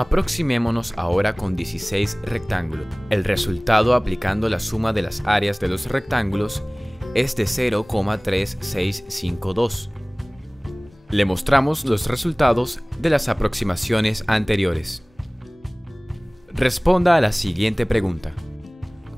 Aproximémonos ahora con 16 rectángulos. El resultado aplicando la suma de las áreas de los rectángulos es de 0,3652. Le mostramos los resultados de las aproximaciones anteriores. Responda a la siguiente pregunta.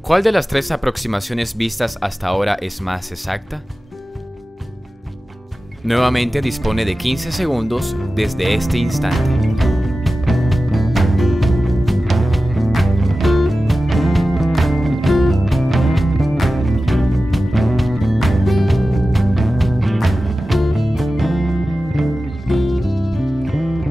¿Cuál de las tres aproximaciones vistas hasta ahora es más exacta? Nuevamente dispone de 15 segundos desde este instante.